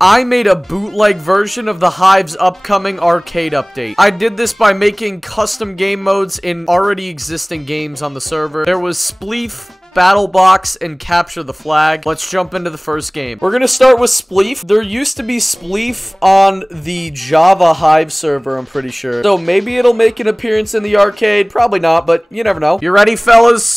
I made a bootleg version of the Hive's upcoming arcade update. I did this by making custom game modes in already existing games on the server. There was Spleef, Battle Box, and Capture the Flag. Let's jump into the first game. We're gonna start with Spleef. There used to be Spleef on the Java Hive server, I'm pretty sure. So maybe it'll make an appearance in the arcade. Probably not, but you never know. You ready, fellas?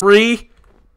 Three,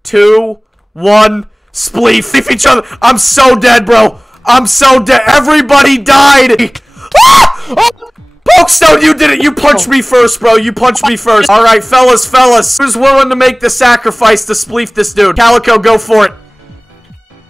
two, one, Spleef. Each other. I'm so dead, bro. I'm so dead. Everybody died. Ah! Oh! Pokestone, you did it. You punched me first, bro. You punched me first. All right, fellas, fellas. Who's willing to make the sacrifice to spleef this dude? Calico, go for it.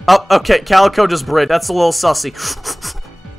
Oh, okay. Calico just brid. That's a little sussy.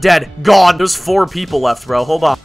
Dead. Gone. There's four people left, bro. Hold on.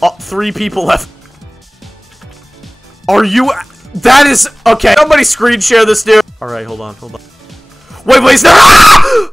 Oh, three people left. Are you... That is... Okay. Somebody screen share this dude. All right, hold on. Hold on. Wait, wait. There... Ah!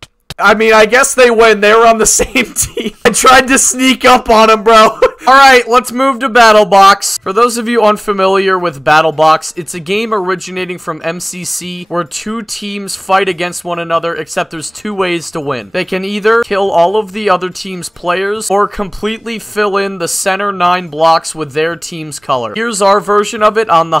I mean, I guess they win. They were on the same team. I tried to sneak up on him, bro. Alright, let's move to Battle Box. For those of you unfamiliar with Battle Box, it's a game originating from MCC where two teams fight against one another, except there's two ways to win. They can either kill all of the other team's players or completely fill in the center nine blocks with their team's color. Here's our version of it on the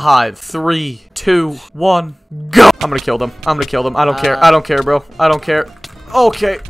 Hive. Three, two, one, go! I'm gonna kill them. I'm gonna kill them. I don't uh, care. I don't care, bro. I don't care. Okay.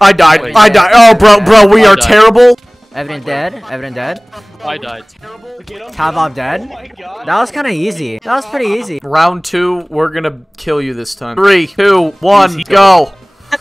I died. Wait, I died. Oh, bro, bro, we I are died. terrible. Evident dead. Evident dead. I died. Tavov dead. Oh that was kind of easy. That was pretty easy. Round two, we're gonna kill you this time. Three, two, one, go.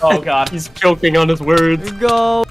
Oh god, he's choking on his words. Go.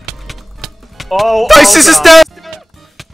Oh. Dices oh, is dead.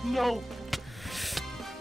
No.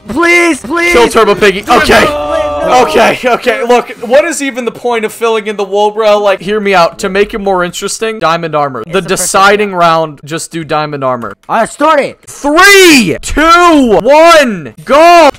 Please, please. Kill Turbo Piggy. Okay. Okay, okay. Look, what is even the point of filling in the wool, bro? Like, hear me out. To make it more interesting, diamond armor. It's the deciding round, just do diamond armor. Alright, start it. Three, two, one, go.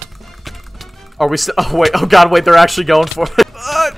Are we still? Oh wait. Oh god. Wait. They're actually going for it. Uh,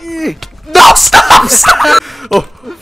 no! Stop! Stop! oh.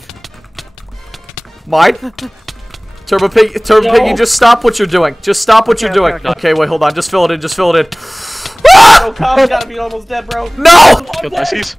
Mine. Turbo Pig, Turbo no. Piggy, just stop what you're doing. Just stop what okay, you're doing. Okay, okay. okay, wait, hold on. Just fill it in. Just fill it in. Oh, Cobb's gotta be almost dead, bro. No! Get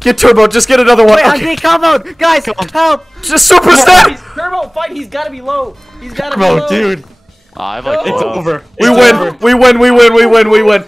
Get Turbo. Just get another one. Wait, okay. I'm being comboed. Guys, help! Just super step. Turbo, fight. He's gotta be low. He's gotta Turbo, be low. dude. Oh, I've like. It's over. We it's win. Over. We win. We win. We win. We win.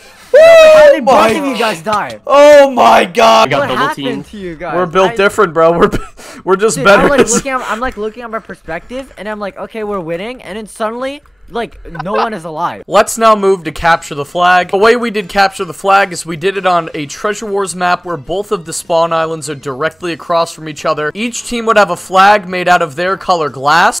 How did both of you guys die? Oh my god! What happened to you guys? We're built I, different, bro. We're we're just dude, better. I'm like, looking at, I'm like looking at my perspective, and I'm like, okay, we're winning, and then suddenly like no one is alive. Let's now move to capture the flag. The way we did capture the flag is we did it on a Treasure Wars map where both of the spawn islands are directly across from each other. Each team would have a flag made out of their color glass.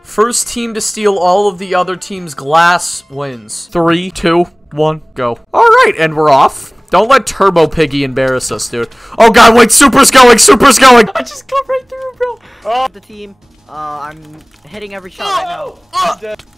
First team to steal all of the other team's glass wins. Three, two, one, go. All right, and we're off. Don't let Turbo Piggy embarrass us, dude. Oh god, wait, Super's going, Super's going! I just got right through, bro. Oh. The team, uh, I'm hitting every shot oh. right now. Oh.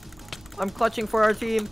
I'm clutching for our team.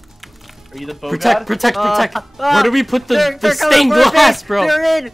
Are you the bow Protect, god? protect, protect. Uh, Where do we put the, they're, the they're stained glass, bro? They're in.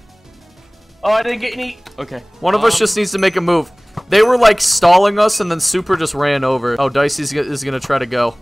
Oh, I didn't get any. Okay. One of um, us just needs to make a move. They were like stalling us, and then Super just ran over. Oh, Dicey's is gonna try to go.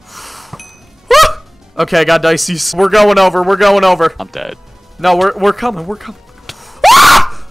okay, I got Dicey's. We're going over. We're going over. I'm dead. No, we're we're coming. We're coming.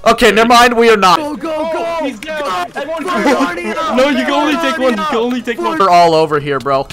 Okay, never mind. We are not. Go, go, go! Oh, he's dead. no, you can only take one. You can only take one. We're all over here, bro.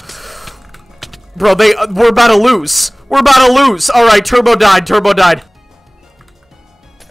Bro, they uh, we're about to lose. We're about to lose. All right, Turbo died. Turbo died.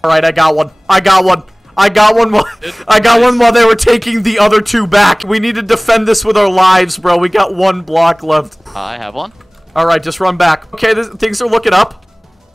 All right, I got one. I got one. I got one while I got one while they were taking the other two back. We need to defend this with our lives, bro. We got one block left. I have one. All right, just run back. Okay, this, things are looking up.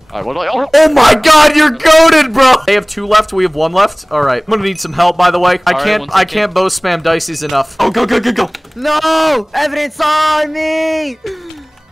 All right, what do I? Oh, oh my God, you're goaded, bro. They have two left. We have one left. All right, I'm gonna need some help, by the way. I All can't. Right, I can't bow spam Dicey's enough. Oh, go, go, go, go. No evidence on me.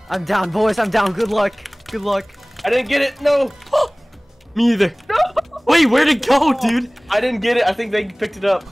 I'm down, boys. I'm down. Good luck. Good luck. I didn't get it. No. Me either. No. Wait, where'd it go, dude? I didn't get it. I think they picked it up.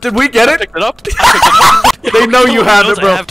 Did we get it? Picked it up. Picked it up. they know you have it, bro.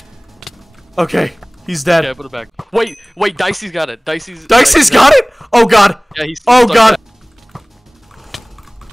Okay, he's dead. Yeah, put it back. Wait, wait, Dicey's got it. Dicey's. Dicey's got it. Oh god. Yeah, he's. Oh god.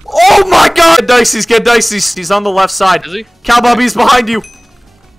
Oh my god! Dicey's get Dicey's. He's on the left side. Is he? Cowbubby's behind you.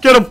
Get him.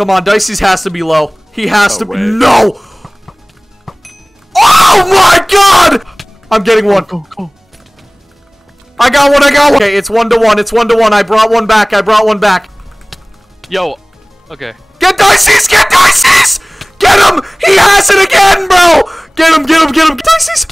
Come on, Dicey's has to be low. He has no to be. No! Oh my god! I'm getting one. Go, go. I got one, I got one. Okay, it's one to one, it's one to one. I brought one back, I brought one back. Yo. Okay. Get Dicey's! Get Dicey's! Get him! He has it again, bro! Get him, get him, get him! Get Dicey's!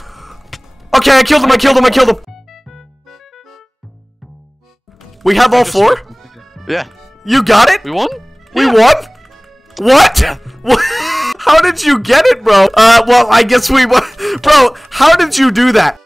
Okay, I killed him, I killed him, I killed him. We have all four? Yeah. You got it? We won? We won? What? What? How did you get it, bro? Uh, well, I guess we. Bro, how did you do that?